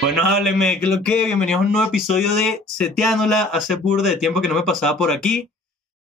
Bueno, hábleme, ¿qué es lo que? Bienvenidos a un nuevo episodio de Seteándola. Hace pur de tiempo que no me pasaba por aquí.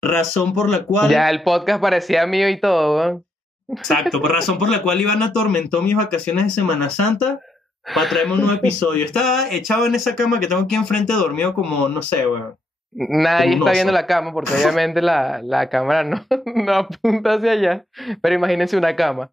Razón por la cual. Ya el podcast parecía mío y todo. Exacto, por razón por la cual Iván atormentó mis vacaciones de Semana Santa para traerme un nuevo episodio. Estaba echado en esa cama que tengo aquí enfrente dormido como, no sé, weón. Nadie está viendo la cama porque obviamente la, la cámara no, no apunta hacia allá. Pero imagínense una cama.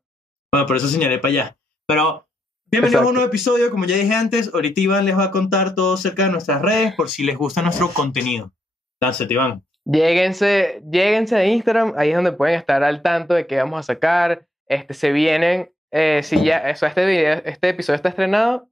Bueno, por eso señalé para allá. Pero bienvenidos a Exacto. un nuevo episodio. Como ya dije antes, ahorita Iván les va a contar todo acerca de nuestras redes por si les gusta nuestro contenido. Lánzate, Iván. Lléguense, lléguense a Instagram, ahí es donde pueden estar al tanto de qué vamos a sacar. Este, se vienen, eh, si ya, eso, este, video, este episodio está estrenado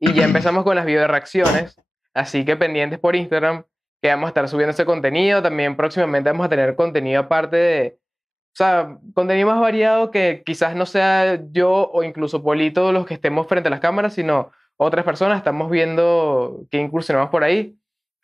y ya empezamos con las video reacciones. Así que pendientes por Instagram, que vamos a estar subiendo ese contenido. También próximamente vamos a tener contenido aparte de, o sea, contenido más variado que quizás no sea yo o incluso Polito los que estemos frente a las cámaras, sino otras personas. Estamos viendo que incursionamos por ahí.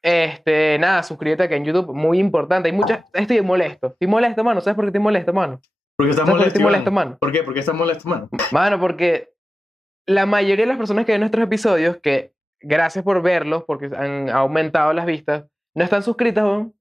Este, nada, suscríbete aquí en YouTube, muy importante. Hay muchas. Estoy molesto. Estoy molesto, mano. ¿Sabes por qué estoy molesto, mano? Porque estás ¿Sabes por qué molesto, estoy molesto, mano? ¿Por qué? Porque estás molesto, mano. Mano, porque la mayoría de las personas que ven nuestros episodios, que gracias por verlos, porque han aumentado las vistas, no están suscritas, weón.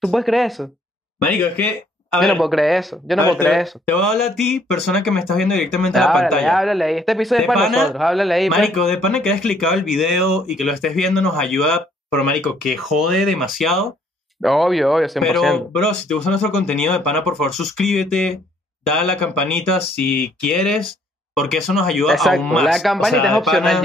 ¿Tú puedes creer eso? Marico, es que. A Yo ver, no puedo creer eso. Yo no a ver, puedo creer te, eso. Te voy a hablar a ti, persona que me estás viendo directamente en la Háblale, pantalla. háblale ahí. Este episodio De es para pana, nosotros. Háblale ahí. pues. Marico, de pana que hayas clicado el video y que lo estés viendo nos ayuda, pero Marico, que jode demasiado. Obvio, obvio, 100%. Pero, bro, si te gusta nuestro contenido de pana, por favor, suscríbete, dale a la campanita si quieres, porque eso nos ayuda Exacto. aún más. La campanita O sea, es opcional pana-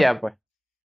ya, pues.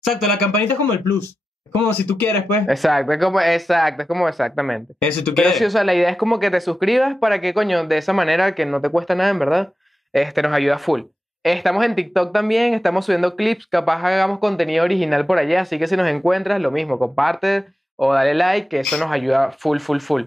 Exacto, la campanita es como el plus. Es como si tú quieres, pues. Exacto, es como, exacto, es como exactamente. Eh, si tú Pero quieres. sí, o sea, la idea es como que te suscribas para que, coño, de esa manera que no te cuesta nada, en verdad, este, nos ayuda full. Estamos en TikTok también, estamos subiendo clips, capaz hagamos contenido original por allá, así que si nos encuentras, lo mismo, comparte o dale like, que eso nos ayuda full, full, full.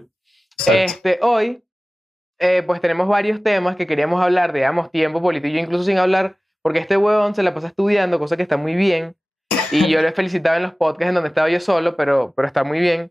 Exacto. Este, hoy, eh, pues tenemos varios temas que queríamos hablar, digamos, tiempo político, incluso sin hablar, porque este huevón se la pasa estudiando, cosa que está muy bien, y yo le felicitaba en los podcasts en donde estaba yo solo, pero, pero está muy bien.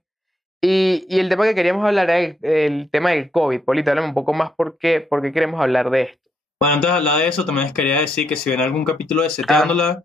Y, y el tema que queríamos hablar era el, el tema del COVID. Polito, háblame un poco más por qué, por qué queremos hablar de esto. Bueno, antes de hablar de eso, también les quería decir que si ven algún capítulo Ah. de Seteándola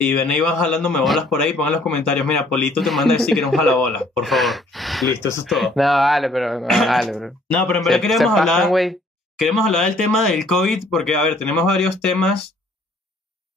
y ven ahí vas jalándome bolas por ahí, pongan en los comentarios. Mira, Polito te manda a decir que no jala bolas, por favor. Listo, eso es todo. No, dale, pero no, dale, bro. No, pero en Se, verdad se queremos pasan, hablar. güey. queremos hablar del tema del COVID porque, a ver, tenemos varios temas.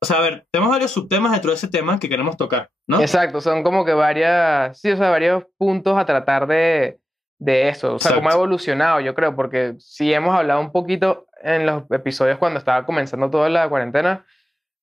O sea, a ver, tenemos varios subtemas dentro de ese tema que queremos tocar, ¿no? Exacto, son como que varias, sí, o sea, varios puntos a tratar de, de eso. O sea, cómo ha evolucionado, yo creo, porque sí hemos hablado un poquito en los episodios cuando estaba comenzando toda la cuarentena,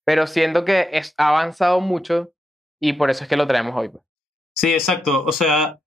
pero siento que es, ha avanzado mucho y por eso es que lo traemos hoy. pues. Sí, exacto. O sea,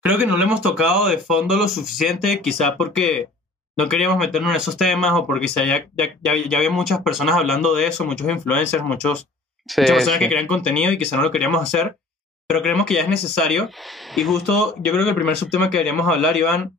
creo que no lo hemos tocado de fondo lo suficiente, quizás porque no queríamos meternos en esos temas o porque quizá ya, ya, ya, ya había muchas personas hablando de eso, muchos influencers, muchos, Sí, muchas personas sí. que crean contenido y quizá no lo queríamos hacer, pero creemos que ya es necesario. Y justo yo creo que el primer subtema que deberíamos hablar, Iván,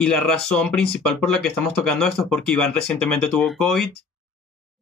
y la razón principal por la que estamos tocando esto es porque Iván recientemente tuvo COVID.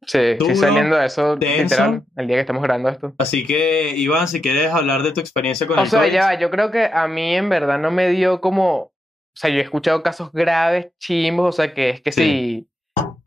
Sí, duro, sí, saliendo de eso, denso. literal, el día que estamos grabando esto. Así que, Iván, si quieres hablar de tu experiencia con O el sea, COVID. ya va, yo creo que a mí en verdad no me dio como, o sea, yo he escuchado casos graves, chimbos, o sea, que es que sí,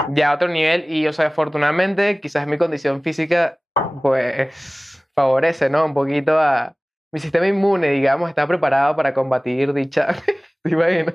ya a otro nivel y, o sea, afortunadamente quizás mi condición física, pues, favorece, ¿no? Un poquito a mi sistema inmune, digamos, está preparado para combatir dicha, ¿te imaginas?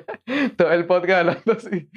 Todo el podcast hablando así.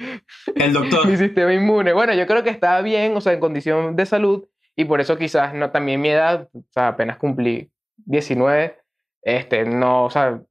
El doctor. Mi sistema inmune. Bueno, yo creo que está bien, o sea, en condición de salud, y por eso quizás no, también mi edad, o sea, apenas cumplí 19, este, no, o sea,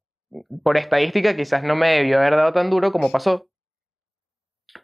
por estadística quizás no me debió haber dado tan duro como pasó.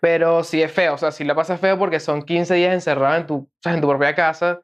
Pero sí es feo, o sea, sí la pasa feo porque son 15 días encerrado en tu, o sea, en tu propia casa.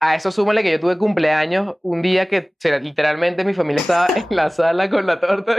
A eso súmale que yo tuve cumpleaños un día que literalmente mi familia estaba en la sala con la torta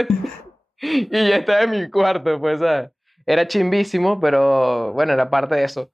y yo estaba en mi cuarto, pues, ¿sabes? Era chimbísimo, pero bueno, era parte de eso.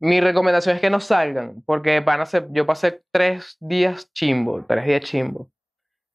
Mi recomendación es que no salgan, porque de pana se- yo pasé tres días chimbo, tres días chimbo.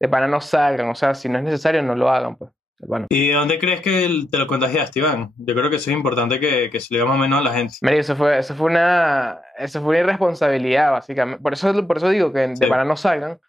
De pana no salgan, o sea, si no es necesario, no lo hagan, pues. Bueno, ¿Y de dónde crees que te lo contagiaste, Iván? Yo creo que eso es importante que, que se le diga más o menos a la gente. Mira, eso fue, eso fue una, eso fue una irresponsabilidad, básicamente. Por eso, por eso digo que de Sí. pana no salgan,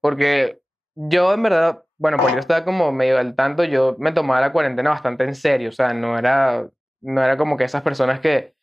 porque yo en verdad, bueno, Polito estaba como medio al tanto, yo me tomaba la cuarentena bastante en serio, o sea, no era, no era como que esas personas que,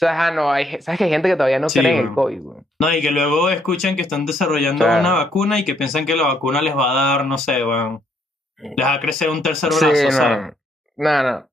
sea, ah, no, hay, sabes que hay gente que todavía no Sí, cree en el. COVID, weón. No, y que luego escuchan que están desarrollando Claro. una vacuna y que piensan que la vacuna les va a dar, no sé, weón. Les va a crecer un tercer Sí, brazo, ¿sabes? no, no, no.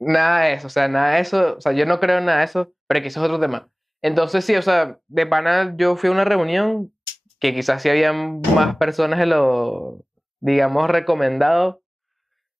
Nada de eso, o sea, nada de eso, o sea, yo no creo en nada de eso, pero que eso es otro tema. Entonces, sí, o sea, de pana yo fui a una reunión que quizás sí habían más personas de lo, digamos, recomendado.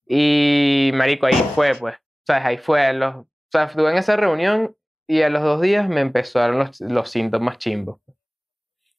Y, marico, ahí fue, pues, ¿sabes? Ahí fue, los, o sea, estuve en esa reunión y a los dos días me empezaron los, los síntomas chimbos.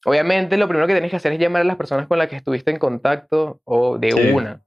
Obviamente, lo primero que tienes que hacer es llamar a las personas con las que estuviste en contacto o de Sí. una.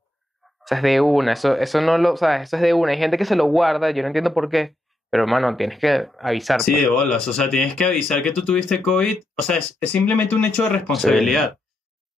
O sea, es de una. Eso, eso no lo, o sea, eso es de una. Hay gente que se lo guarda, yo no entiendo por qué. Pero, hermano, tienes que avisar. Sí, pues. de bolas. O sea, tienes que avisar que tú tuviste COVID. O sea, es, es simplemente un hecho de responsabilidad.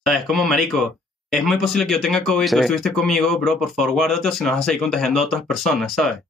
O sea, es como, marico, es muy posible que yo tenga COVID, tú Sí. estuviste conmigo, bro, por favor, guárdate o si no vas a seguir contagiando a otras personas, ¿sabes?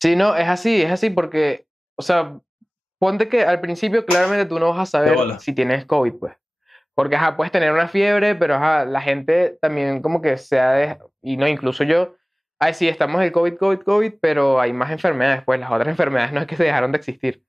Sí, no, es así, es así porque, o sea, ponte que al principio claramente tú no vas a saber si tienes COVID, pues. Porque, ajá, puedes tener una fiebre, pero, ajá, la gente también como que se ha de... Y no, incluso yo, ay, sí, estamos el COVID, COVID, COVID, pero hay más enfermedades, pues las otras enfermedades no es que se dejaron de existir.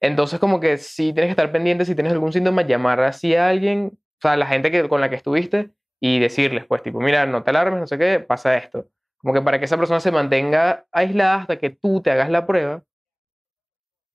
Entonces, como que sí tienes que estar pendiente si tienes algún síntoma, llamar así a alguien, o sea, a la gente que, con la que estuviste y decirles, pues, tipo, mira, no te alarmes, no sé qué, pasa esto. Como que para que esa persona se mantenga aislada hasta que tú te hagas la prueba.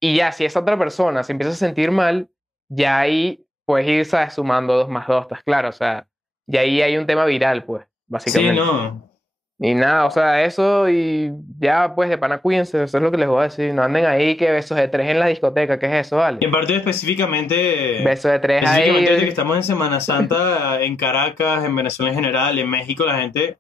Y ya, si esa otra persona se empieza a sentir mal, ya ahí puedes ir, ¿sabes? Sumando dos más dos, estás claro. O sea, y ahí hay un tema viral, pues, Sí, básicamente. no. Y nada, o sea, eso y ya, pues, de pana cuídense, eso es lo que les voy a decir. No anden ahí que besos de tres en la discoteca, ¿qué es eso, Y vale? en parte específicamente... Besos de tres ahí. Específicamente ahorita que estamos en Semana Santa, en Caracas, en Venezuela en general, en México, la gente...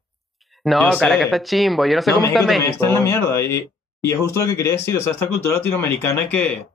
No. Caracas está chimbo. Yo no sé No, cómo México está México. está en la mierda. Y, y es justo lo que quería decir. O sea, esta cultura latinoamericana que...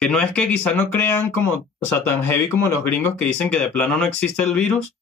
Que no es que quizás no crean como... O sea, tan heavy como los gringos que dicen que de plano no existe el virus.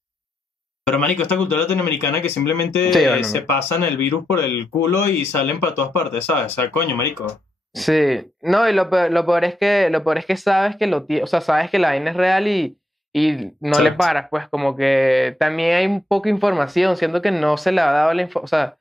Pero, marico, esta cultura latinoamericana que simplemente Sí, eh, se pasan el virus por el culo y salen para todas partes, ¿sabes? O sea, coño, marico. Sí, no, y lo peor, lo peor es que lo peor es que sabes que lo o sea, sabes que la vaina es real y, y no le Exacto. paras, pues como que también hay un poco de información, siento que no se le ha dado la info, o sea,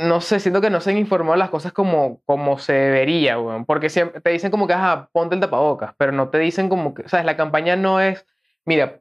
no sé, siento que no se han informado las cosas como, como se debería, weón, porque siempre te dicen como que, ajá, ponte el tapabocas, pero no te dicen como que, sabes, la campaña no es, mira,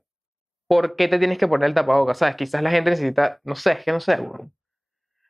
¿por qué te tienes que poner el tapabocas? ¿Sabes? Quizás la gente necesita, no sé, es que no sé, weón.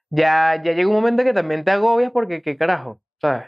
Ya, ya llega un momento que también te agobias porque, ¿qué carajo? ¿Sabes?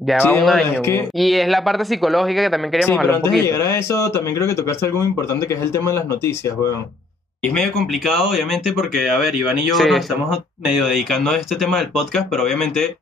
Ya Sí, va un bueno, es año, que-. Y es la parte psicológica que también queríamos Sí, pero hablar un antes de poquito. llegar a eso, también creo que tocaste algo muy importante que es el tema de las noticias, weón. Y es medio complicado, obviamente, porque, a ver, Iván y yo Sí, nos estamos medio dedicando a este tema del podcast, pero obviamente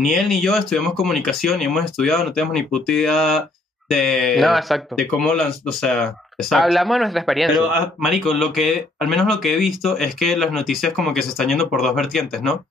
ni él ni yo estudiamos comunicación, ni hemos estudiado, no tenemos ni puta idea de, No, exacto. de cómo las, o sea, exacto. Hablamos de nuestra experiencia. Pero, ah, marico, lo que, al menos lo que he visto es que las noticias como que se están yendo por dos vertientes, ¿no?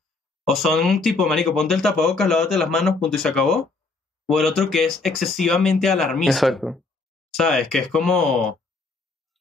O son un tipo, marico, ponte el tapabocas, lávate las manos, punto y se acabó. O el otro que es excesivamente alarmista. exacto. ¿Sabes? Que es como.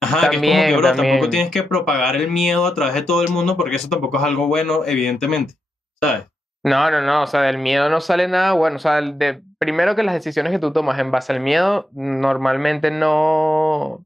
Ajá, que es como También, que, bro, también. tampoco tienes que propagar el miedo a través de todo el mundo porque eso tampoco es algo bueno, evidentemente. ¿Sabes? No, no, no, o sea, del miedo no sale nada bueno, o sea, de, primero que las decisiones que tú tomas en base al miedo normalmente no,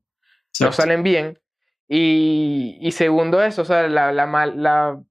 no salen bien. Y, y segundo eso, o sea, la, la, mal- la,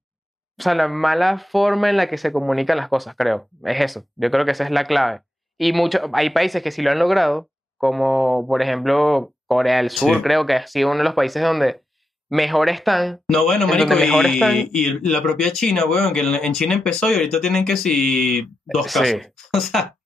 o sea, la mala forma en la que se comunican las cosas, creo. Es eso. Yo creo que esa es la clave. Y mucho, hay países que sí lo han logrado, como por ejemplo Corea del Sur, Sí. creo que ha sido uno de los países donde mejor están. No, bueno, en marico, mejor y, están. y la propia China, weón, que en en China empezó y ahorita tienen que si dos casos. Sí. O sea,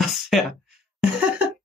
o sea,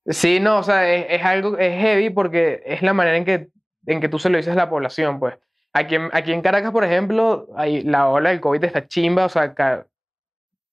Sí, no, o sea, es, es algo, es heavy porque es la manera en que, en que tú se lo dices a la población, pues. Aquí en, aquí en Caracas, por ejemplo, hay, la ola del COVID está chimba, o sea, ca-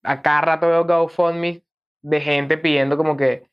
a cada rato veo GoFundMe de gente pidiendo como que,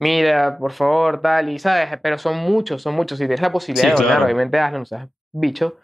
mira, por favor, tal, y sabes, pero son muchos, son muchos. Si tienes la posibilidad Sí, donar, claro. obviamente hazlo, no seas bicho,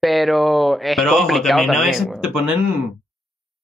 pero es pero ojo, complicado también a veces weón. te ponen.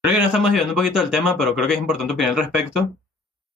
Creo que no estamos viviendo un poquito del tema, pero creo que es importante opinar al respecto.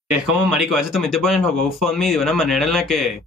Que es como, marico, a veces también te ponen los GoFundMe de una manera en la que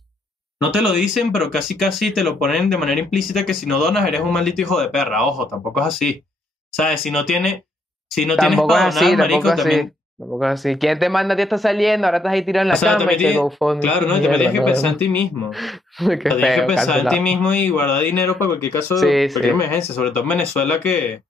no te lo dicen, pero casi casi te lo ponen de manera implícita que si no donas eres un maldito hijo de perra. Ojo, tampoco es así. ¿Sabes? Si no tiene, si no tienes Tampoco para es donar, así, marico, tampoco es así. también Tampoco así. ¿Quién te manda a ti está saliendo? Ahora estás ahí tirado en la O sea, cama y GoFundMe. Claro, no, también tienes que pensar en ti mismo. Qué Tienes que pensar en ti mismo y guardar dinero para cualquier caso, Sí, cualquier sí. emergencia, sobre todo en Venezuela que,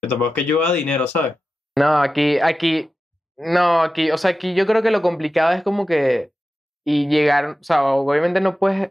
que tampoco es que lleva dinero, ¿sabes? No, aquí, aquí, no, aquí, o sea, aquí yo creo que lo complicado es como que, y llegar, o sea, obviamente no puedes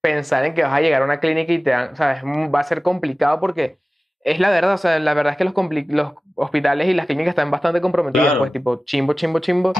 pensar en que vas a llegar a una clínica y te dan, o sea, va a ser complicado porque es la verdad, o sea, la verdad es que los, los hospitales y las clínicas están bastante comprometidas, Claro. pues, tipo, chimbo, chimbo, chimbo.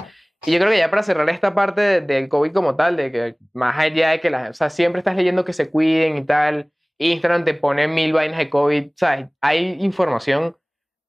Y yo creo que ya para cerrar esta parte de- del COVID como tal, de que más allá de que las, o sea, siempre estás leyendo que se cuiden y tal, Instagram te pone mil vainas de COVID, ¿sabes? Hay información,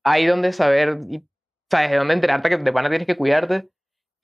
hay donde saber, y, ¿sabes? De dónde enterarte que de pana tienes que cuidarte.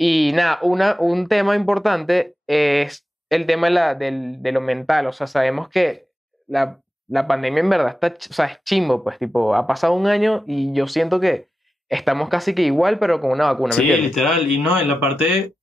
Y nada, una, un tema importante es el tema de, la, del, de lo mental, o sea, sabemos que la, la pandemia en verdad está, o sea, es chimbo, pues, tipo, ha pasado un año y yo siento que estamos casi que igual, pero con una vacuna, ¿me Sí, literal. Y no, en la parte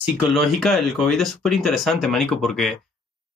psicológica del COVID es súper interesante, manico, porque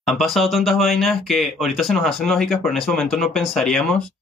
han pasado tantas vainas que ahorita se nos hacen lógicas, pero en ese momento no pensaríamos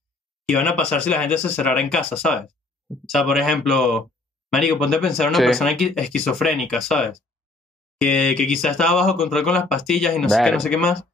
que iban a pasar si la gente se cerrara en casa, ¿sabes? O sea, por ejemplo, marico, ponte a pensar en una Sí. persona esqui- esquizofrénica, ¿sabes? Que, que quizás estaba bajo control con las pastillas y no sé qué, no sé qué más.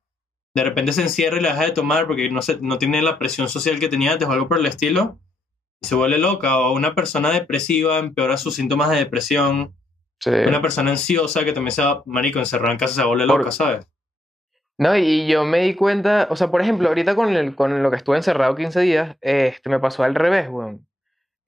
De repente se encierra y la deja de tomar porque no, se, no tiene la presión social que tenía antes o algo por el estilo. Y se vuelve loca. O una persona depresiva empeora sus síntomas de depresión. Sí. Una persona ansiosa que también se va, marico, encerrada en casa se vuelve Por- loca, ¿sabes? No, y yo me di cuenta, o sea, por ejemplo, ahorita con, el, con lo que estuve encerrado 15 días, este, me pasó al revés, weón.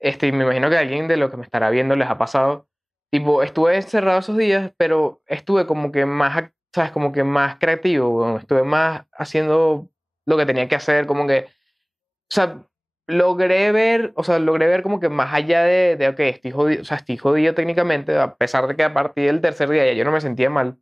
Este, me imagino que alguien de lo que me estará viendo les ha pasado. Tipo, estuve encerrado esos días, pero estuve como que más, ¿sabes? Como que más creativo, weón. Estuve más haciendo lo que tenía que hacer, como que, o sea, logré ver, o sea, logré ver como que más allá de, de ok, estoy jodido, o sea, estoy jodido técnicamente, a pesar de que a partir del tercer día ya yo no me sentía mal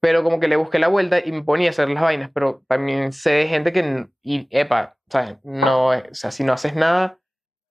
pero como que le busqué la vuelta y me ponía a hacer las vainas, pero también sé de gente que, epa, ¿sabes? No, o sea, si no haces nada,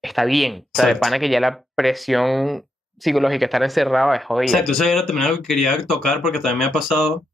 está bien. O sea, de pana que ya la presión psicológica, estar encerrado es jodida. Exacto, eso era también algo que quería tocar porque también me ha pasado.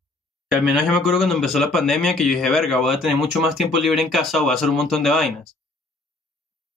Que al menos yo me acuerdo cuando empezó la pandemia que yo dije, verga, voy a tener mucho más tiempo libre en casa, voy a hacer un montón de vainas.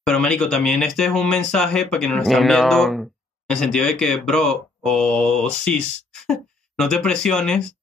Pero, marico, también este es un mensaje para quienes nos están viendo, en no, el sentido de que, bro, o cis, no te presiones.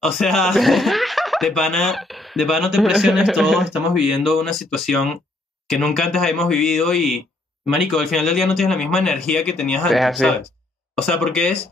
O sea, de pana, de pana no te presiones, todos estamos viviendo una situación que nunca antes habíamos vivido y, marico, al final del día no tienes la misma energía que tenías Es antes. ¿sabes? O sea, porque es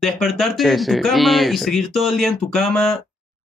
despertarte Sí, en sí, tu cama y- y, seguir todo el día en tu cama,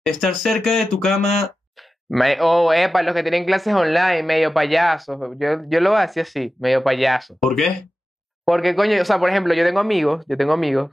estar cerca de tu cama. me- oh, epa, los que tienen clases online, medio payasos. Yo, yo lo hacía así, medio payaso. ¿Por qué? Porque, coño, o sea, por ejemplo, yo tengo amigos, yo tengo amigos.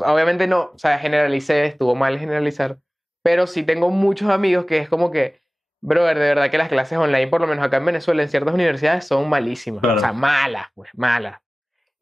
o Obviamente no, o sea, generalicé, estuvo mal generalizar. Pero sí tengo muchos amigos que es como que, brother, de verdad que las clases online, por lo menos acá en Venezuela, en ciertas universidades, son malísimas. Claro. O sea, malas, pues, malas.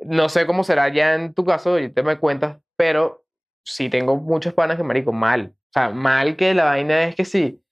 No sé cómo será ya en tu caso, y te me cuentas, pero sí tengo muchos panas que, marico, mal. O sea, mal que la vaina es que sí.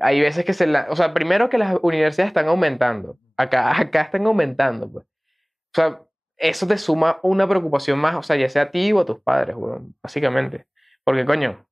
Hay veces que se la... O sea, primero que las universidades están aumentando. Acá, acá están aumentando, pues. O sea, eso te suma una preocupación más, o sea, ya sea a ti o a tus padres, weón, básicamente. Porque, coño,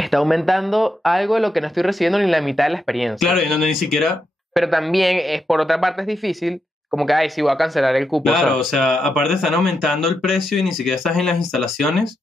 está aumentando algo de lo que no estoy recibiendo ni la mitad de la experiencia. Claro, y donde ni siquiera, Pero también, es, por otra parte, es difícil, como que, ay, si voy a cancelar el cupo. claro, ¿sabes? o sea, aparte están aumentando el precio y ni siquiera estás en las instalaciones.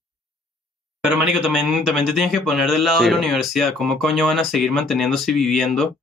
Pero, marico, también, también te tienes que poner del lado Sí. de la universidad. ¿Cómo coño van a seguir manteniéndose y viviendo,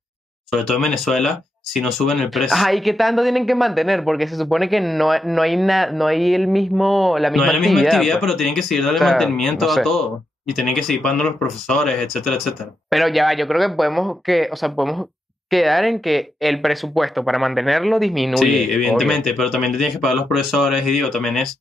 sobre todo en Venezuela, si no suben el precio? Ajá, ¿y qué tanto tienen que mantener? Porque se supone que no, no hay na- no hay el mismo, la no misma hay la misma actividad. actividad, pues. pero tienen que seguir darle O sea, mantenimiento no a todo. Y tienen que seguir pagando los profesores, etcétera, etcétera. Pero ya yo creo que podemos que, o sea, podemos quedar en que el presupuesto para mantenerlo disminuye. Sí, obvio. evidentemente, pero también te tienes que pagar a los profesores y digo, también es...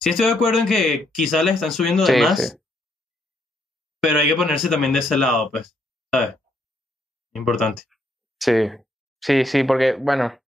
Sí estoy de acuerdo en que quizás le están subiendo de Sí, más, sí. pero hay que ponerse también de ese lado, pues, ¿sabes? Importante. Sí, sí, sí, porque, bueno,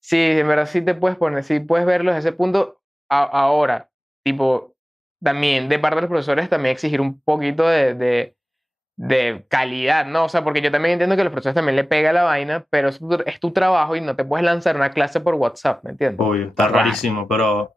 sí, en verdad sí te puedes poner, sí puedes verlo desde ese punto a- ahora, tipo, también de parte de los profesores también exigir un poquito de, de, de calidad, ¿no? O sea, porque yo también entiendo que a los profesores también le pega la vaina, pero es tu, es tu trabajo y no te puedes lanzar una clase por WhatsApp, ¿me entiendes? Obvio, está Raro. rarísimo, pero,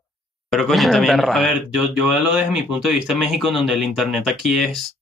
pero coño, también, a ver, yo, yo hablo desde mi punto de vista en México, donde el internet aquí es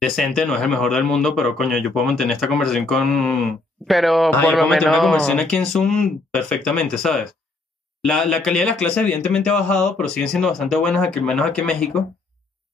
decente, no es el mejor del mundo, pero coño, yo puedo mantener esta conversación con... Pero Ah, por yo lo puedo mantener una menos... conversación aquí en Zoom perfectamente, ¿sabes? La, la calidad de las clases evidentemente ha bajado, pero siguen siendo bastante buenas, aquí, al menos aquí en México.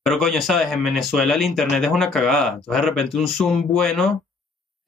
Pero coño, ¿sabes? En Venezuela el internet es una cagada. Entonces de repente un Zoom bueno...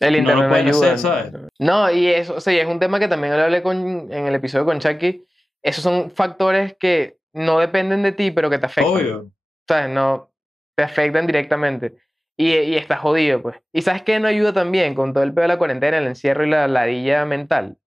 El No internet lo no, pueden ayuda. hacer, ¿sabes? No, y eso, o sea, y es un tema que también lo hablé con, en el episodio con Chucky. Esos son factores que no dependen de ti, pero que te afectan. Obvio. ¿Sabes? No, te afectan directamente. Y, y estás jodido, pues. Y ¿sabes qué no ayuda también con todo el pedo de la cuarentena, el encierro y la ladilla mental?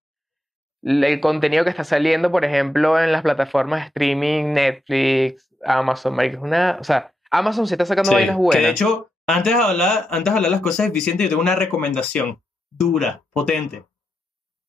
El contenido que está saliendo, por ejemplo, en las plataformas de streaming, Netflix, Amazon, marico, es una... O sea, Amazon se está sacando Sí, vainas buenas. Que de hecho, antes de hablar, antes de hablar las cosas eficientes, yo tengo una recomendación dura, potente.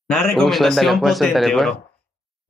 Una recomendación pues, potente, pues. bro.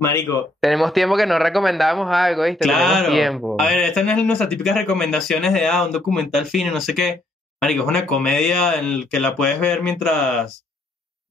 Marico, Tenemos tiempo que no recomendábamos algo, ¿viste? claro. Tenemos tiempo. A ver, esta no es nuestras típicas recomendaciones de ah, un documental fino, no sé qué. Marico, es una comedia en el que la puedes ver mientras,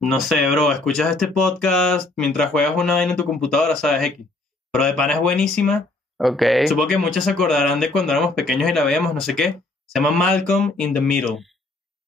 no sé, bro, escuchas este podcast, mientras juegas una vaina en tu computadora, sabes, X. Pero de pana es buenísima. Ok. Supongo que muchos se acordarán de cuando éramos pequeños y la veíamos, no sé qué. Se llama Malcolm in the Middle.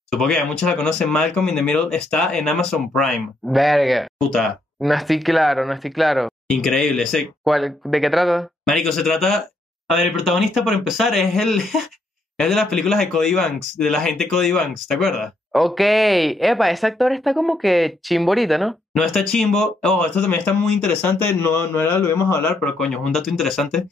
Supongo que ya muchos la conocen. Malcolm in the Middle está en Amazon Prime. Verga. Puta, No estoy claro, no estoy claro. increíble. Ese, ¿Cuál, ¿De qué trata? marico, se trata... A ver, el protagonista, por empezar, es el... es de las películas de Cody Banks, de la gente Cody Banks, ¿te acuerdas? Ok. Epa, ese actor está como que chimborita, ¿no? No está chimbo. Oh, esto también está muy interesante. No, no era lo que íbamos a hablar, pero coño, es un dato interesante.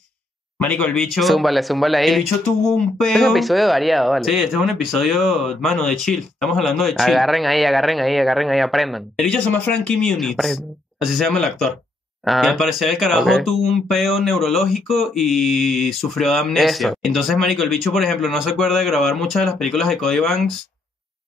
Marico, el bicho... Zúmbale, zúmbale El ahí. bicho tuvo un Este es un episodio variado, vale. Sí, este es un episodio, mano, de chill. Estamos hablando de chill. Agarren ahí, agarren ahí, agarren ahí, aprendan. El bicho se llama Frankie Muniz. Aprendan. Así se llama el actor. Y Ajá. al parecer el carajo ok. tuvo un peo neurológico y sufrió de amnesia. Eso. Entonces, marico, el bicho, por ejemplo, no se acuerda de grabar muchas de las películas de Cody Banks.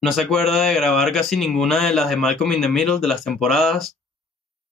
No se acuerda de grabar casi ninguna de las de Malcolm in the Middle de las temporadas.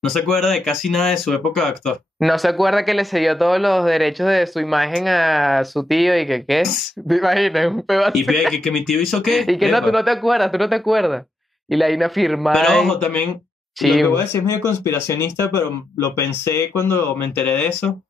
No se acuerda de casi nada de su época de actor. No se acuerda que le cedió todos los derechos de su imagen a su tío y que qué. ¿Te imaginas? Un así. Y que, que mi tío hizo qué. Y que no, tú no te acuerdas, tú no te acuerdas. Y la Ina firmada. Pero ojo, también Lo que voy a decir es medio conspiracionista, pero lo pensé cuando me enteré de eso.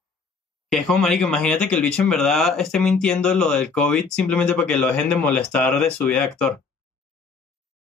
Que es como, marico, imagínate que el bicho en verdad esté mintiendo lo del COVID simplemente para que lo dejen de molestar de su vida de actor.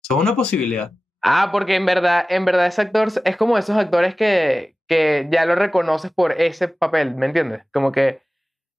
Es una posibilidad. Ah, porque en verdad, en verdad ese actor es como esos actores que, que ya lo reconoces por ese papel, ¿me entiendes? Como que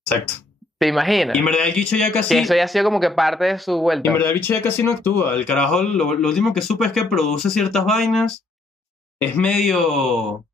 Exacto. te imaginas. Y en verdad el bicho ya Que casi... eso ya ha sido como que parte de su y vuelta. en verdad el bicho ya casi no actúa. El carajo, lo, lo último que supe es que produce ciertas vainas. Es medio...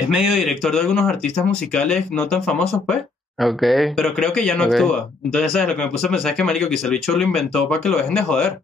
Es medio director de algunos artistas musicales no tan famosos, pues. Ok. Pero creo que ya no actúa. Entonces, ¿sabes? Lo que me puse a pensar es que, marico, quizá el bicho lo inventó para que lo dejen de joder.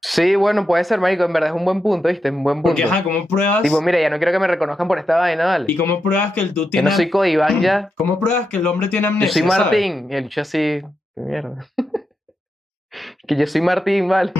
Sí, bueno, puede ser, marico. En verdad es un buen punto, ¿viste? Un buen punto. Porque, ajá, ¿cómo pruebas? Tipo, mira, ya no quiero que me reconozcan por esta vaina, ¿vale? ¿Y cómo pruebas que el tú Yo tiene... no soy Codiván ya. ¿Cómo pruebas que el hombre tiene Yo amnesia? soy sabes? Martín. Y el bicho así. Qué mierda. que yo soy Martín, ¿vale?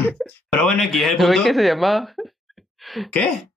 Pero bueno, aquí es el ¿Cómo es punto... que se llamaba? ¿Qué?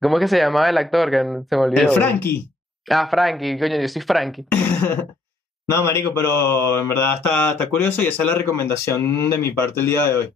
¿Cómo es que se llamaba el actor? Que se me olvidó. El Frankie. Ah, Frankie. Coño, yo soy Frankie. no, marico, pero en verdad está, está curioso y esa es la recomendación de mi parte el día de hoy.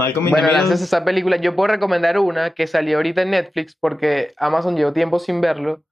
Malcolm in the Bueno, Middle- a esa película. Yo puedo recomendar una que salió ahorita en Netflix porque Amazon llevó tiempo sin verlo.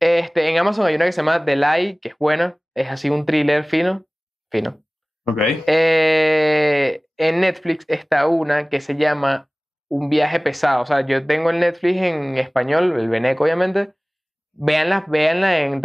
Este, en Amazon hay una que se llama The Lie, que es buena. Es así un thriller fino. Fino. Ok. Eh, en Netflix está una que se llama Un viaje pesado. O sea, yo tengo el Netflix en español, el Beneco, obviamente. Véanla, véanla en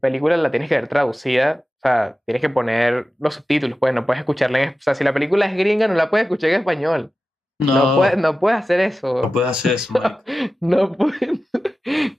película, la tienes que ver traducida. O sea, tienes que poner los subtítulos, pues no puedes escucharla en... O sea, si la película es gringa, no la puedes escuchar en español. No, No, puedes, no puedes hacer eso. no puedes hacer eso, marico. No puedes,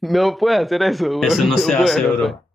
no puedes hacer eso. Eso no se hace, no bro.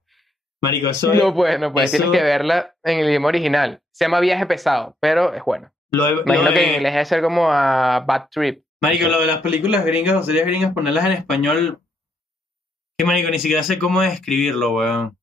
Marico, eso. No puedes, no puedes. Tienes que verla en el idioma original. Se llama Viaje Pesado, pero es bueno. lo de- lo Imagino que en inglés debe ser como a Bad Trip. Marico, lo de las películas gringas o series gringas, ponerlas en español. Que marico, ni siquiera sé cómo describirlo, weón.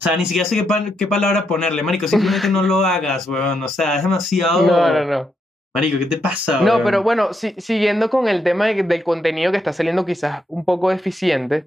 O sea, ni siquiera sé qué, pa- qué palabra ponerle, marico. Simplemente no lo hagas, weón. O sea, es demasiado. No, no, no. Marico, ¿qué te pasa, No, weón? pero bueno, si- siguiendo con el tema de- del contenido que está saliendo quizás un poco deficiente,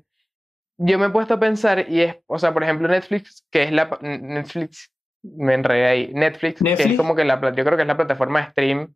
yo me he puesto a pensar y es, o sea, por ejemplo, Netflix, que es la, Netflix, me enredé ahí, Netflix, que ¿Netflix? es como que la, yo creo que es la plataforma de stream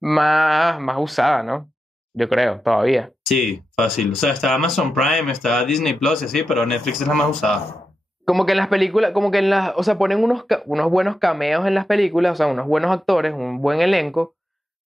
más, más usada, ¿no? Yo creo, todavía. Sí, fácil. O sea, está Amazon Prime, está Disney Plus y así, pero Netflix es la más usada. Como que en las películas, como que en las, o sea, ponen unos, unos buenos cameos en las películas, o sea, unos buenos actores, un buen elenco,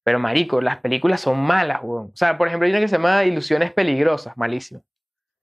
pero marico, las películas son malas, weón. O sea, por ejemplo, hay una que se llama Ilusiones Peligrosas, malísima.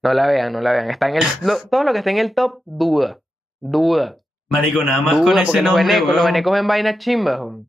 No la vean, no la vean. Está en el, lo- todo lo que está en el top, duda. Duda. Marico, nada más duda, con ese los nombre, venecos, los venecos ven vainas chimbas. weón.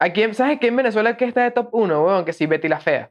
Aquí, ¿sabes qué en Venezuela que está de top 1, weón? Que sí, Betty la Fea.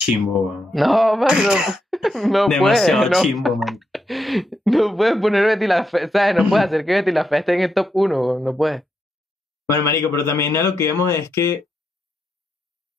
Chimbo, weón. No, man, no, no Demasiado puedes. No, chimbo, man. no puedes poner Betty la Fea, ¿sabes? No puedes hacer que Betty la Fea esté en el top 1, weón. No puedes. Bueno, marico, pero también a lo que vemos es que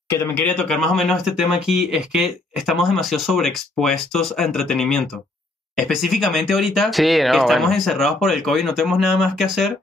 que también quería tocar más o menos este tema aquí es que estamos demasiado sobreexpuestos a entretenimiento. Específicamente ahorita Sí, no, que estamos bueno. encerrados por el COVID, no tenemos nada más que hacer.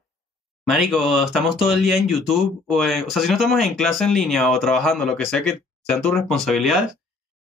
Marico, estamos todo el día en YouTube, o, en- o sea, si no estamos en clase en línea o trabajando, lo que sea que sean tus responsabilidades,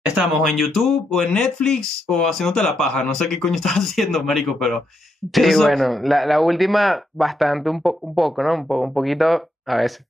estamos en YouTube o en Netflix o haciéndote la paja. No sé qué coño estás haciendo, Marico, pero Sí, Eso- bueno, la, la última bastante, un, po- un poco, ¿no? Un, po- un poquito a veces.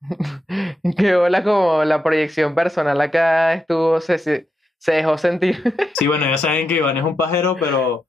que hola como la proyección personal acá estuvo, se, se, dejó sentir. sí, bueno, ya saben que Iván es un pajero, pero,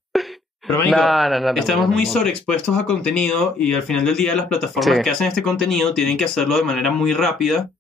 pero Marico, no, no, no, Estamos muy sobreexpuestos a contenido y al final del día las plataformas Sí. que hacen este contenido tienen que hacerlo de manera muy rápida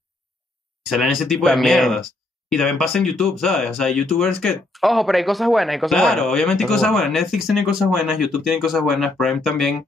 y salen ese tipo También. de mierdas. Y también pasa en YouTube, ¿sabes? O sea, hay youtubers que, Ojo, pero hay cosas buenas, hay cosas claro, buenas. obviamente hay Cosas cosas buenas. Netflix tiene cosas buenas, YouTube tiene cosas buenas, Prime también.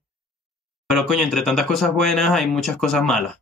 Pero coño, entre tantas cosas buenas hay muchas cosas malas.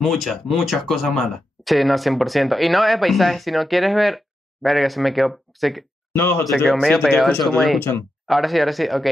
Muchas, muchas cosas malas. Sí, no, 100%. Y no es paisaje, si no quieres ver, verga, se me quedó, se que- No, ojo, te Se estoy- quedó medio sí, te pegado el te estoy ahí. escuchando. Ahora sí, ahora sí, ok.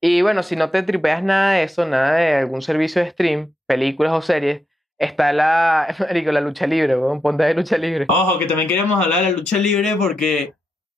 Y bueno, si no te tripeas nada de eso, nada de algún servicio de stream, películas o series, está la, marico, la lucha libre, weón, ponte de lucha libre. Ojo, que también queríamos hablar de la lucha libre porque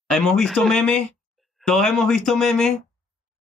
hemos visto memes, todos hemos visto memes,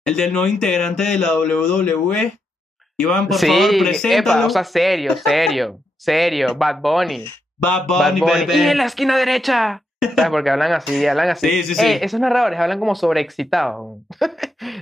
el del nuevo integrante de la WWE. Iván, por sí, favor, epa, preséntalo. o sea, serio, serio, serio, Bad Bunny. Bad Bad Bunny, Bunny. baby. Y en la esquina derecha. ¿Sabes? Porque hablan así, hablan así. Sí, sí, sí. Eh, esos narradores hablan como sobreexcitados.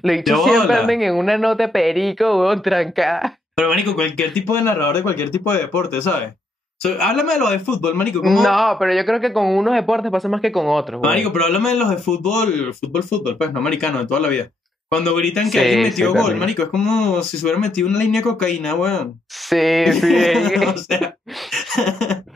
Lo he dicho siempre andan en una nota de perico, weón, trancada. Pero, marico, cualquier tipo de narrador de cualquier tipo de deporte, ¿sabes? So, háblame de los de fútbol, marico. ¿cómo? No, pero yo creo que con unos deportes pasa más que con otros. weón. Marico, pero háblame de los de fútbol, fútbol, fútbol, pues, no americano, de toda la vida. Cuando gritan que Sí, alguien sí, metió gol, también. marico, es como si se hubiera metido una línea de cocaína, weón. Sí, sí. o sea,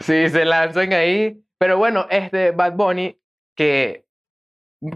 Sí, se lanzan ahí. Pero bueno, este Bad Bunny, que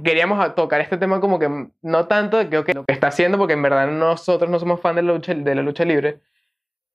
queríamos tocar este tema como que no tanto de que ok, lo que está haciendo, porque en verdad nosotros no somos fan de la lucha, de la lucha libre,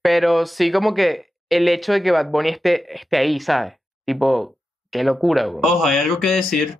pero sí como que el hecho de que Bad Bunny esté, esté ahí, ¿sabes? Tipo, qué locura, güey. Ojo, hay algo que decir,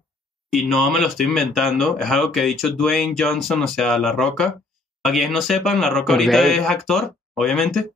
y no me lo estoy inventando, es algo que ha dicho Dwayne Johnson, o sea, La Roca. Para quienes no sepan, La Roca ahorita Ok. es actor, obviamente.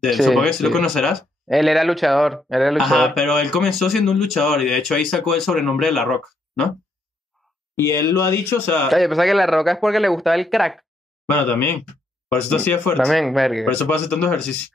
De- Sí, supongo que sí, lo sí. conocerás. Él era luchador, él era luchador. Ajá, pero él comenzó siendo un luchador y de hecho ahí sacó el sobrenombre de La Roca, ¿no? Y él lo ha dicho, o sea, Oye, pensaba que la roca es porque le gustaba el crack. bueno, también. Por eso así de fuerte. También, verga. Por eso hacer tanto ejercicio.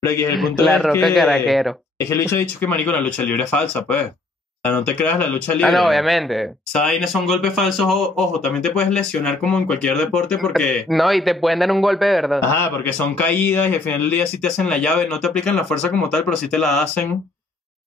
Pero aquí el punto La es roca que, caraquero. es que el bicho ha dicho que marico la lucha libre es falsa, pues. O sea, no te creas la lucha libre. Ah, no, obviamente. Vaina son golpes falsos. o- Ojo, también te puedes lesionar como en cualquier deporte porque. No, y te pueden dar un golpe de verdad. Ajá, porque son caídas y al final del día sí te hacen la llave, no te aplican la fuerza como tal, pero sí te la hacen.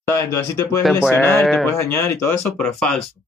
¿Sabes? Entonces sí te puedes Te lesionar, puede- te puedes dañar y todo eso, pero es falso.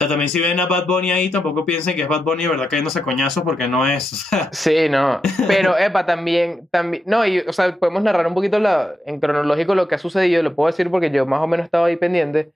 Sea, también si ven a Bad Bunny ahí, tampoco piensen que es Bad Bunny verdad cayéndose coñazos porque no es. O sea, Sí, no. Pero, epa, también, también, no, y, o sea, podemos narrar un poquito la, en cronológico lo que ha sucedido, lo puedo decir porque yo más o menos estaba ahí pendiente,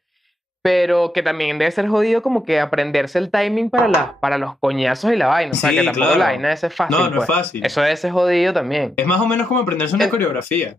pero que también debe ser jodido como que aprenderse el timing para, las para los coñazos y la vaina, o sea, Sí, que tampoco claro. la vaina ser fácil, no, no pues. es fácil. Eso debe ser jodido también. Es más o menos como aprenderse una coreografía.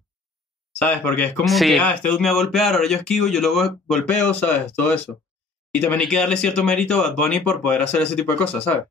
¿Sabes? Porque es como Sí. que, ah, este dude me va a golpear, ahora yo esquivo, yo luego golpeo, ¿sabes? Todo eso. Y también hay que darle cierto mérito a Bad Bunny por poder hacer ese tipo de cosas, ¿sabes?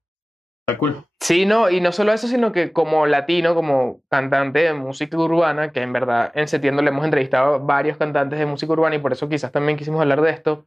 Está cool. Sí, no, y no solo eso, sino que como latino, como cantante de música urbana, que en verdad en septiembre le hemos entrevistado a varios cantantes de música urbana y por eso quizás también quisimos hablar de esto,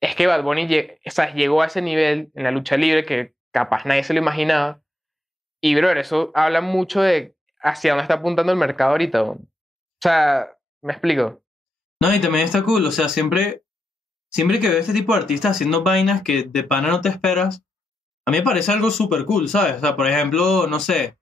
es que Bad Bunny lle- o sea, llegó a ese nivel en la lucha libre que capaz nadie se lo imaginaba. Y, bro, eso habla mucho de hacia dónde está apuntando el mercado ahorita. O sea, me explico. No, y también está cool, o sea, siempre, siempre que veo este tipo de artistas haciendo vainas que de pana no te esperas, a mí me parece algo súper cool, ¿sabes? O sea, por ejemplo, no sé,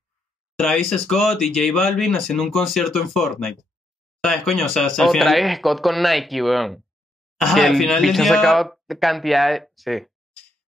Travis Scott y J Balvin haciendo un concierto en Fortnite. ¿Sabes, coño? O sea, al O final, Travis Scott con Nike, weón. ajá, Que al final del día, sacado cantidad de... Sí.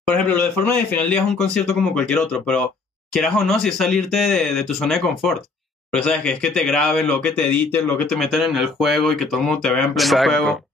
por ejemplo, lo de Fortnite al final del día es un concierto como cualquier otro, pero quieras o no, si es salirte de, de tu zona de confort. Pero sabes que es que te graben, luego que te editen, luego que te meten en el juego y que todo el mundo te vea en pleno Exacto. juego.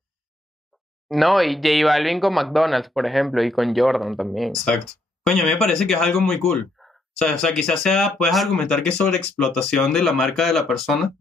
No, y J Balvin con McDonald's, por ejemplo, y con Jordan también. Exacto. Coño, a mí me parece que es algo muy cool. O sea, o sea, quizás sea, puedes argumentar que es sobre explotación de la marca de la persona.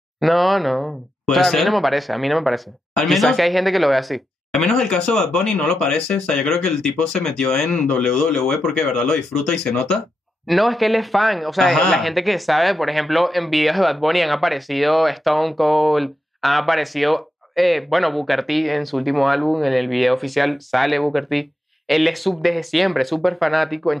No, no. O Puede sea, a ser. mí no me parece, a mí no me parece. Al Quizás menos, que hay gente que lo ve así. al menos el caso de Bad Bunny no lo parece. O sea, yo creo que el tipo se metió en WWE porque de verdad lo disfruta y se nota. No, es que él es fan. O sea, Ajá. la gente que sabe, por ejemplo, en videos de Bad Bunny han aparecido Stone Cold, han aparecido, eh, bueno, Booker T en su último álbum, en el video oficial sale Booker T. Él es sub desde siempre, súper fanático. En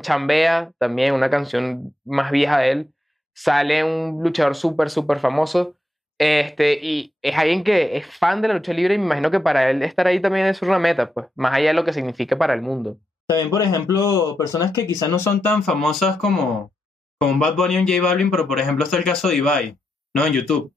Chambea, también una canción más vieja de él, sale un luchador súper, súper famoso. Este, y es alguien que es fan de la lucha libre y me imagino que para él estar ahí también es una meta, pues, más allá de lo que significa para el mundo. También, por ejemplo, personas que quizás no son tan famosas como, como Bad Bunny o J Balvin, pero por ejemplo está el caso de Ibai, ¿no? En YouTube.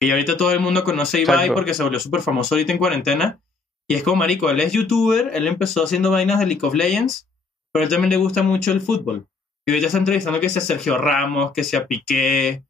Y ahorita todo el mundo conoce a Ibai Exacto. porque se volvió súper famoso ahorita en cuarentena. Y es como, marico, él es youtuber, él empezó haciendo vainas de League of Legends, pero él también le gusta mucho el fútbol. Y ahorita está entrevistando que sea Sergio Ramos, que sea Piqué,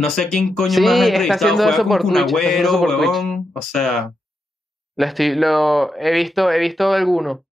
no sé quién coño Sí, más ha está entrevistado, haciendo con está haciendo Agüero, por Twitch. huevón. O sea, Lo, estoy- lo he visto, he visto alguno.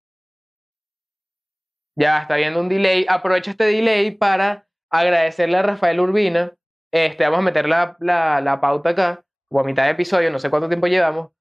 Ya está viendo un delay. Aprovecho este delay para agradecerle a Rafael Urbina. Este, vamos a meter la, la, pauta acá, como a mitad de episodio, no sé cuánto tiempo llevamos.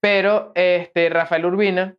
Pero este, Rafael Urbina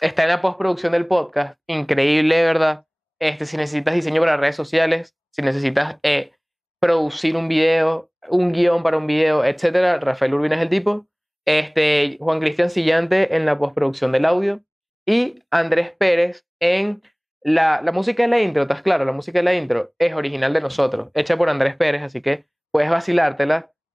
está en la postproducción del podcast. Increíble, verdad. Este, si necesitas diseño para redes sociales, si necesitas eh, producir un video, un guion para un video, etcétera, Rafael Urbina es el tipo. Este, Juan Cristian Sillante en la postproducción del audio y Andrés Pérez en la, la música de la intro, ¿estás claro? La música de la intro es original de nosotros, hecha por Andrés Pérez, así que puedes vacilártela.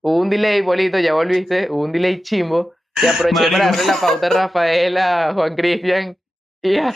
Hubo un delay, bolito, ya volviste, hubo un delay chimbo. Y aproveché Marico. para darle la pauta a Rafael, a Juan Cristian y a,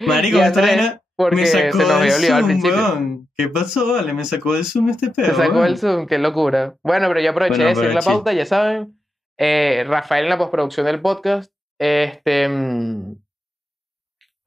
marico, y a Andrés, porque me se sacó nos del había olvidado al principio. ¿Qué pasó, vale? Me sacó del Zoom este pedo, Se sacó weón. el Zoom, qué locura. Bueno, pero yo aproveché Bueno, de decir la pauta, ya saben. Eh, Rafael en la postproducción del podcast. Este, mm,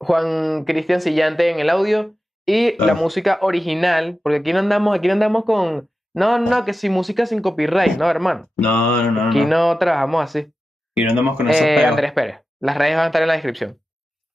Juan Cristian Sillante en el audio. Y la música original, porque aquí no andamos, aquí no andamos con. No, no, que si música sin copyright, no, hermano. No, no, no. Aquí no. no trabajamos así. Y no andamos con esos Eh. Andrés Pérez. Las redes van a estar en la descripción.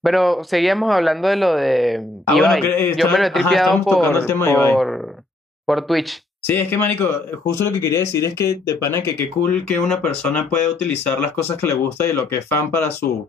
Pero seguíamos hablando de lo de Ah, Ibai. eh, Yo me lo he ajá, tripeado por, por, por Twitch. Sí, es que, marico, justo lo que quería decir es que de pana que qué cool que una persona puede utilizar las cosas que le gusta y lo que es fan para su,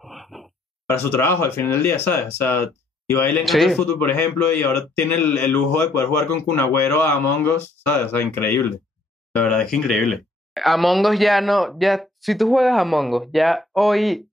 para su trabajo al final del día, ¿sabes? O sea, Ibai le encanta Sí. el fútbol, por ejemplo, y ahora tiene el, el lujo de poder jugar con Kun Agüero a Among Us, ¿sabes? O sea, increíble. La verdad es que increíble. Among Us ya no, ya, si tú juegas Among Us, ya hoy,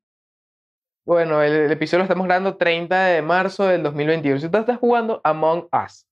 bueno, el, el episodio lo estamos grabando 30 de marzo del 2021. Si tú estás jugando Among Us,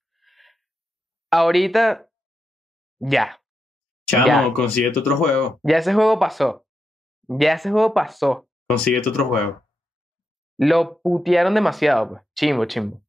ahorita, ya, Chamo, Ya. consíguete otro juego. ya ese juego pasó. Ya ese juego pasó. Consíguete otro juego. Lo putearon demasiado, pues. Chimbo, chimbo.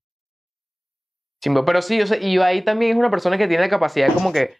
Chimbo. Pero sí, o sea, Ibai también es una persona que tiene la capacidad como que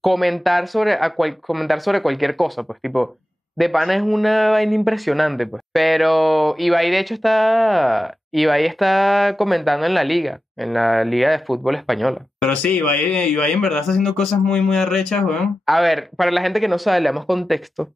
comentar sobre, a cual- comentar sobre cualquier cosa, pues, tipo, de pana es una vaina impresionante, pues. Pero Ibai, de hecho, está, Ibai está comentando en la liga, en la liga de fútbol española. Pero sí, Ibai, Ibai en verdad está haciendo cosas muy, muy arrechas, weón. A ver, para la gente que no sabe, le damos contexto.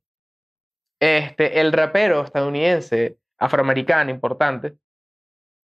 Este, el rapero estadounidense, afroamericano, importante.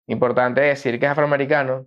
Importante decir que es afroamericano.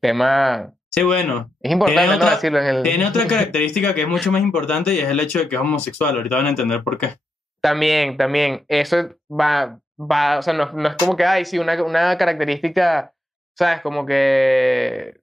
Tema. Sí, bueno. Es importante Tiene no otra- decirlo en el. Tiene otra característica que es mucho más importante y es el hecho de que es homosexual. Ahorita van a entender por qué. También, también. Eso va, va, o sea, no, no es como que, ay, sí, una, una característica, ¿sabes? Como que.